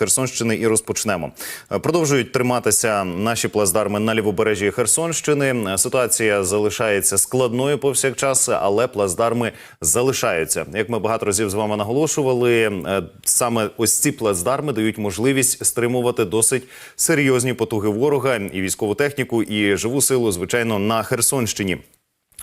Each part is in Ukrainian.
Херсонщини і розпочнемо. Е, Продовжують триматися наші плацдарми на лівобережжі Херсонщини. Е, Ситуація залишається складною повсякчас, але плацдарми залишаються. Як ми багато разів з вами наголошували, е, саме ось ці плацдарми дають можливість стримувати досить серйозні потуги ворога і військову техніку, і живу силу, звичайно, на Херсонщині.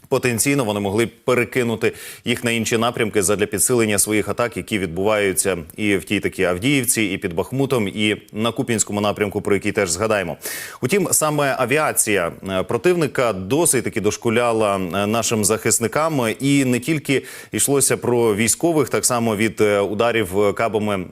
Потенційно вони могли б перекинути їх на інші напрямки задля підсилення своїх атак, які відбуваються і в тій такій Авдіївці, і під Бахмутом, і на Купінському напрямку, про який теж згадаємо. Утім, саме авіація е, противника досить таки дошкуляла е, нашим захисникам, і не тільки йшлося про військових, так само від е, ударів кабами.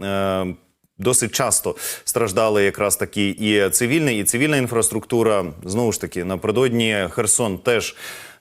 Досить часто страждали якраз такі і цивільна, і цивільна інфраструктура. Знову ж таки, напередодні Херсон теж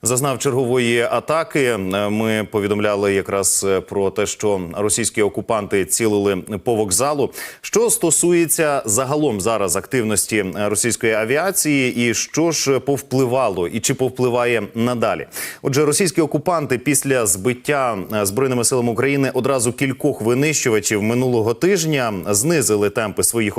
зазнав чергової атаки. Е, Ми повідомляли якраз е, про те, що російські окупанти цілили по вокзалу. Що стосується загалом зараз активності е, російської авіації, і що ж повпливало, і чи повпливає надалі? Отже, російські окупанти після збиття збройними силами України одразу кількох винищувачів минулого тижня знизили темпи своїх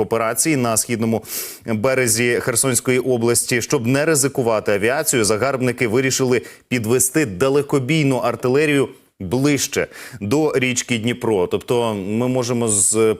операцій на східному березі Херсонської області. Щоб не ризикувати авіацію, загарбники вирішили підвести далекобійну артилерію. Ближче до річки Дніпро, тобто ми можемо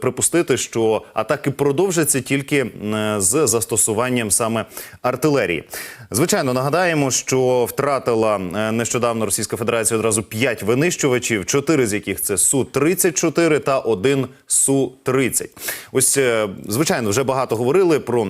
припустити, що атаки продовжаться тільки з застосуванням саме артилерії. Звичайно, нагадаємо, що втратила е, нещодавно Російська Федерація одразу 5 винищувачів, 4 з яких це су 34 та один су 30 Ось е, звичайно, вже багато говорили про.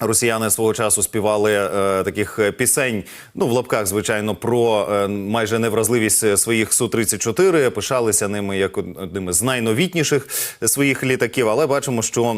Росіяни свого часу співали е, таких е, пісень, ну в лапках, звичайно, про е, майже невразливість е, своїх су 34 пишалися ними як одними з найновітніших своїх літаків. Але бачимо, що е,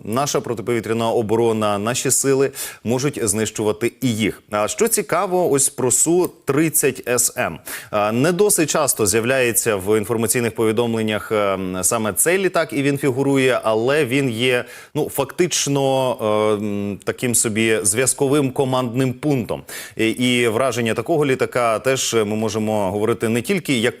наша протиповітряна оборона, наші сили можуть знищувати і їх. А що цікаво, ось про су 30 СМ Е, не досить часто з'являється в інформаційних повідомленнях е, саме цей літак, і він фігурує, але він є ну фактично. е, Таким собі зв'язковим командним пунктом, і, і враження такого літака теж ми можемо говорити не тільки як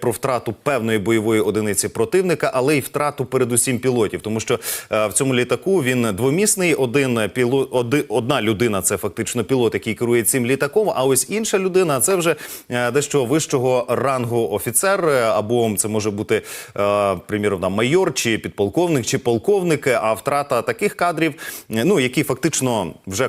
про втрату певної бойової одиниці противника, але й втрату передусім пілотів, тому що е, в цьому літаку він двомісний. Один пілот, оди, одна людина це фактично пілот, який керує цим літаком. А ось інша людина це вже е, дещо вищого рангу офіцер, е, або це може бути е, приміром майор, чи підполковник, чи полковник. А втрата таких кадрів, е, ну які фактично вже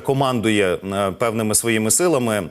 командує е, певними своїми силами.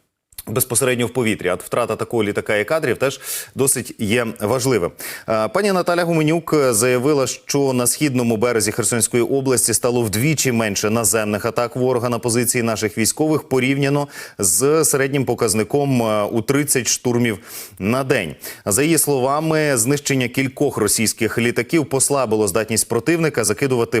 Безпосередньо в повітрі, а втрата такого літака і кадрів теж досить є важливим. Е, Пані Наталя Гуменюк заявила, що на східному березі Херсонської області стало вдвічі менше наземних атак ворога на позиції наших військових порівняно з середнім показником е, у 30 штурмів на день. За її словами, знищення кількох російських літаків послабило здатність противника закидувати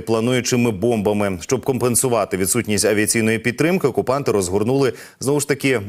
плануючими бомбами. Щоб компенсувати відсутність авіаційної підтримки, окупанти розгорнули знову ж таки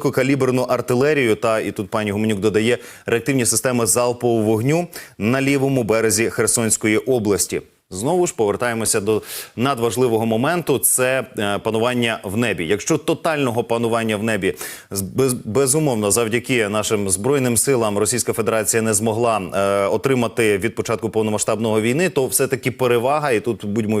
великокаліберну артилерію. Та і тут пані Гуменюк додає реактивні системи залпового вогню на лівому березі Херсонської області. Знову ж повертаємося до надважливого моменту. Це е, панування в небі. Якщо тотального панування в небі без, безумовно завдяки нашим збройним силам Російська Федерація не змогла е, отримати від початку повномасштабного війни, то все таки перевага, і тут будьмо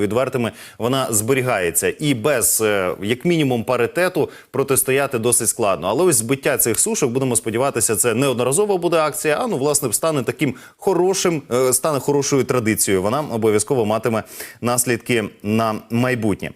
відвертими, вона зберігається. І без е, як мінімум паритету протистояти досить складно. Але ось збиття цих сушок будемо сподіватися, це неодноразова буде акція. А ну власне стане таким хорошим, е, стане хорошою традицією. Вона обов'язково матиме наслідки на майбутнє. Е,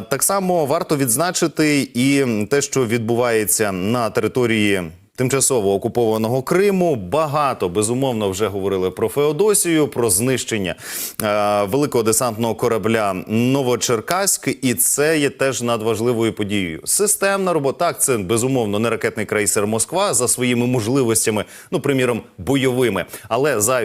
Так само варто відзначити і те, що відбувається на території. Тимчасово окупованого Криму багато безумовно вже говорили про Феодосію, про знищення е, великого десантного корабля Новочеркаськ, і це є теж надважливою подією. Системна робота так, це безумовно не ракетний крейсер Москва за своїми можливостями, ну приміром бойовими, але за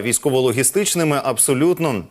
військово-логістичними абсолютно.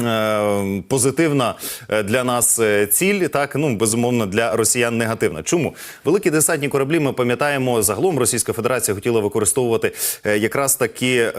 Е, Позитивна е, для нас е, ціль, так ну безумовно для росіян негативна. Чому великі десантні кораблі? Ми пам'ятаємо загалом Російська Федерація хотіла використовувати якраз таки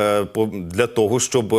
для того, щоб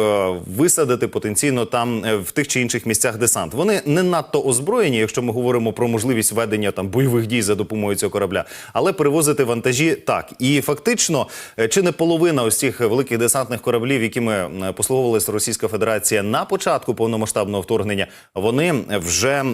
висадити потенційно там в тих чи інших місцях десант. Вони не надто озброєні, якщо ми говоримо про можливість ведення там бойових дій за допомогою цього корабля, але перевозити вантажі так. І фактично, чи не половина цих великих десантних кораблів, якими послуговувалася Російська Федерація на початку початку повномасштабного вторгнення, вони вже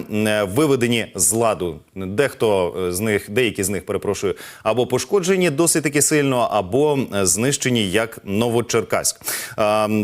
виведені з ладу. Дехто з них, деякі з них, перепрошую, або пошкоджені досить таки сильно, або знищені як Новочеркаськ.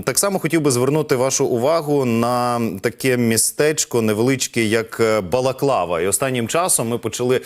Так само хотів би звернути вашу увагу на таке містечко невеличке, як е, Балаклава. І останнім часом ми почали.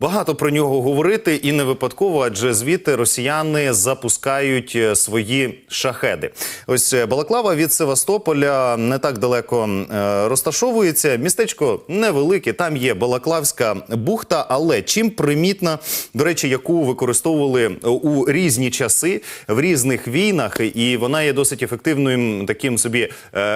Багато про нього говорити і не випадково, адже звідти росіяни запускають е, свої шахеди. Ось е, Балаклава від Севастополя не так далеко е, розташовується. Містечко невелике, там є Балаклавська бухта, але чим примітна, до речі, яку використовували у різні часи в різних війнах, і вона є досить ефективною таким собі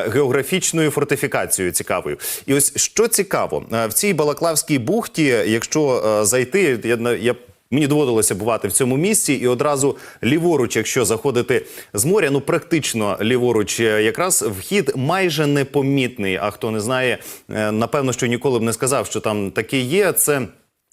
географічною фортифікацією цікавою. І ось що цікаво, в цій Балаклавській бухті, якщо зайти, я, я Мені доводилося бувати в цьому місці, і одразу ліворуч, якщо заходити з моря, ну практично ліворуч, е, якраз вхід майже непомітний. А хто не знає, е, напевно, що ніколи б не сказав, що там таке є. Це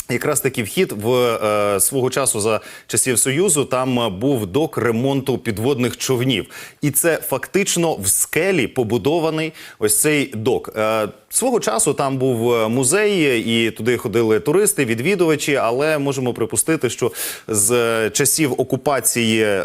Якраз таки вхід в е, свого часу за часів союзу там е, був док ремонту підводних човнів, і це фактично в скелі побудований ось цей док. Е, свого часу там був е, музей, і туди ходили туристи, відвідувачі. Але можемо припустити, що з е, часів окупації е,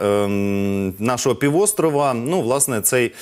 нашого півострова, ну власне, цей.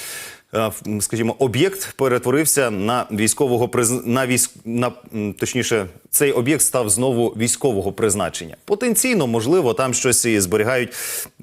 Е, Скажімо, об'єкт перетворився на військового приз... на військ... на точніше, цей об'єкт став знову військового призначення. Потенційно, можливо, там щось і зберігають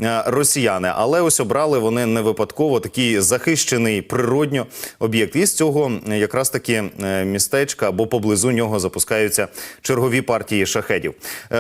е, росіяни, але ось обрали вони не випадково такий захищений природньо об'єкт. І з цього якраз таки е, містечка або поблизу нього запускаються чергові партії шахедів.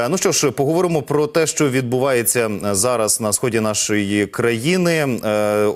Ну що ж, поговоримо про те, що відбувається зараз на сході нашої країни.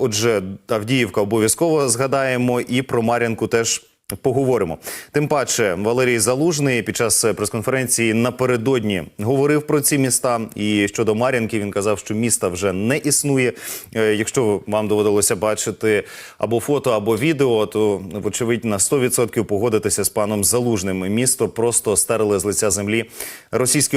Отже, Авдіївка обов'язково згадаємо, і про Мар'янку теж. Поговоримо. Тим паче, Валерій Залужний під час прес-конференції напередодні говорив про ці міста. І щодо Мар'їнки він казав, що міста вже не існує. Е, Якщо вам доводилося бачити або фото, або відео, то вочевидь на 100% погодитися з паном Залужним. Місто просто стерли з лиця землі російські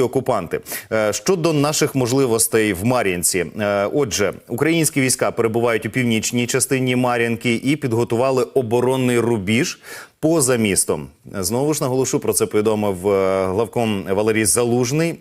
окупанти. Е, Щодо наших можливостей в Мар'їнці, Е, отже, українські війська перебувають у північній частині Мар'їнки і підготували оборонний рубіж. Поза містом знову ж наголошу про це повідомив е, главком Валерій Залужний.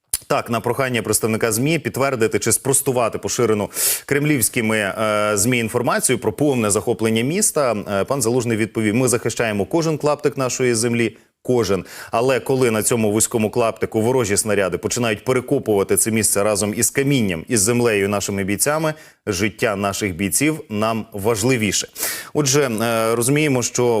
Так, на прохання представника змі підтвердити чи спростувати поширену кремлівськими е, змі інформацію про повне захоплення міста. Е, пан Залужний відповів: ми захищаємо кожен клаптик нашої землі. Кожен, але коли на цьому вузькому клаптику ворожі снаряди починають перекопувати це місце разом із камінням, із землею, нашими бійцями, життя наших бійців нам важливіше. Отже, е, розуміємо, що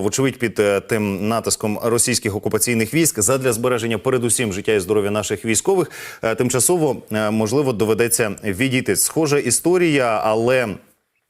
вочевидь під е, тим натиском російських окупаційних військ задля збереження передусім життя і здоров'я наших військових е, тимчасово можливо доведеться відійти. Схожа історія, але.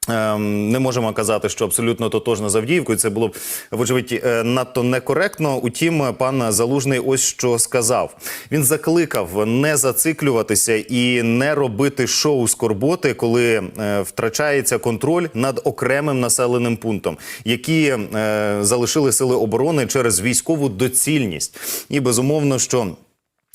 Ем, Не можемо казати, що абсолютно тотожно з Авдіївкою. Це було б вочевидь е, надто некоректно. Утім, пан Залужний ось що сказав. Він закликав не зациклюватися і не робити шоу скорботи, коли е, втрачається контроль над окремим населеним пунктом, які е, залишили сили оборони через військову доцільність. І безумовно, що.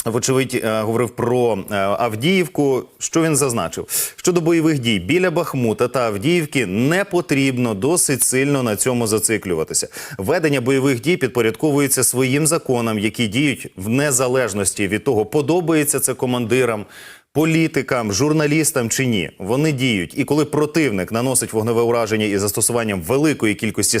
Вочевидь, е, говорив про е, Авдіївку. Що він зазначив? Щодо бойових дій біля Бахмута та Авдіївки не потрібно досить сильно на цьому зациклюватися. Ведення бойових дій підпорядковується своїм законам, які діють в незалежності від того, подобається це командирам. Політикам, журналістам чи ні, вони діють. І коли противник наносить вогневе ураження із застосуванням великої кількості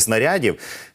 снарядів,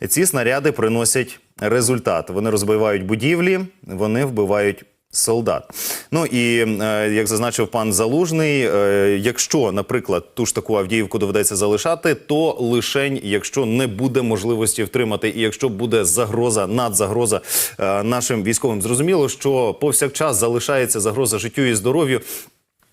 ці снаряди приносять результат. Вони розбивають будівлі, вони вбивають солдат. Ну і е, як зазначив пан Залужний, е, якщо, наприклад, ту ж таку Авдіївку доведеться залишати, то лишень, якщо не буде можливості втримати, і якщо буде загроза, надзагроза е, нашим військовим, зрозуміло, що повсякчас залишається загроза життю і здоров'ю.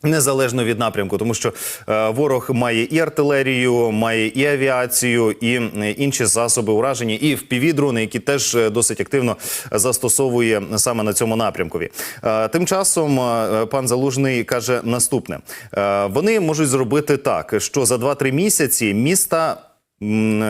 Незалежно від напрямку, тому що е, ворог має і артилерію, має і авіацію, і інші засоби ураження, і впівдрони, які теж е, досить активно застосовує саме на цьому напрямкові. Е, тим часом е, пан Залужний каже наступне: Е, вони можуть зробити так, що за 2-3 місяці міста.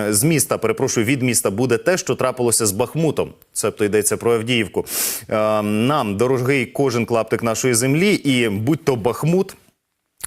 З міста, перепрошую, від міста буде те, що трапилося з Бахмутом. Цебто йдеться про Авдіївку. Е, Нам дорогий кожен клаптик нашої землі, і будь то Бахмут,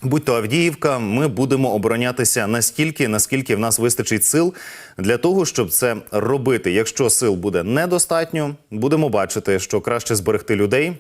Будь то Авдіївка, ми будемо оборонятися настільки, наскільки в нас вистачить сил для того, щоб це робити. Якщо сил буде недостатньо, будемо бачити, що краще зберегти людей,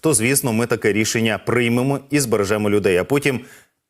то звісно, ми таке рішення приймемо і збережемо людей. А потім.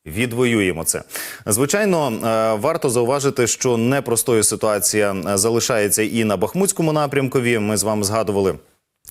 Відвоюємо це. Звичайно, е, варто зауважити, що непростою ситуація е, залишається і на Бахмутському напрямкові. Ми з вами згадували.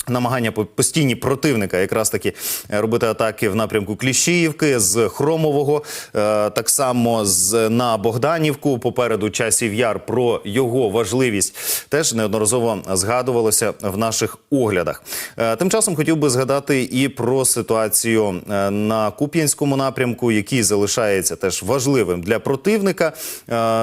Намагання по- постійні противника якраз таки е, робити атаки в напрямку Кліщіївки з Хромового, е, так само з на Богданівку. Попереду часів яр про його важливість теж неодноразово згадувалося в наших оглядах. Е, Тим часом хотів би згадати і про ситуацію на Куп'янському напрямку, який залишається теж важливим для противника.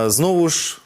Знову ж.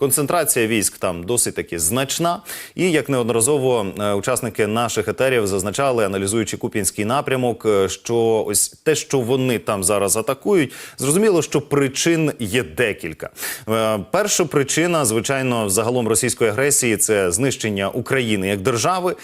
Концентрація військ там досить таки значна, і як неодноразово е, учасники наших етерів зазначали, аналізуючи куп'янський напрямок, е, що ось те, що вони там зараз атакують, зрозуміло, що причин є декілька. Е, Перша причина, звичайно, загалом російської агресії це знищення України як держави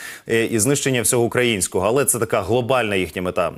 і знищення всього українського, але це така глобальна їхня мета.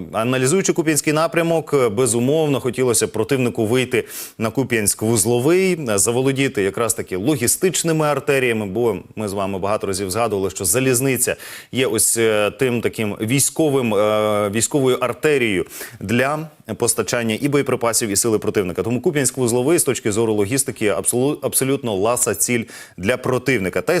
Аналізуючи куп'янський напрямок, безумовно хотілося противнику вийти на Куп'янськ-Вузловий, е, заволодіти якраз таки логістичними артеріями. Бо ми з вами багато разів згадували, що залізниця є ось е, тим таким військовим е, військовою артерією для постачання і боєприпасів, і сили противника. Тому Куп'янськ-Вузловий з точки зору логістики абсолю- абсолютно ласа ціль для противника. Та й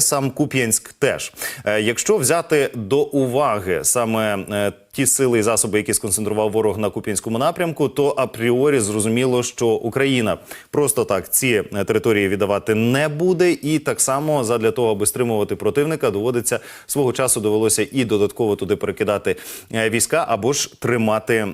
сам Куп'янськ теж. Е, Якщо взяти до уваги саме е, ті сили і засоби, які сконцентрував ворог на Куп'янському напрямку, то апріорі зрозуміло, що Україна просто так ці е, території віддавати не буде, і так само задля того, аби стримувати противника, доводиться свого часу довелося і додатково туди перекидати війська або ж тримати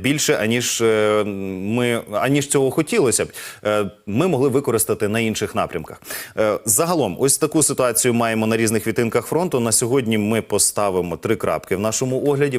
більше, аніж е, ми аніж цього хотілося б. Е, Ми могли використати на інших напрямках. Е, Загалом, ось таку ситуацію маємо на різних відтинках фронту. На сьогодні ми поставимо три крапки в нашому огляді.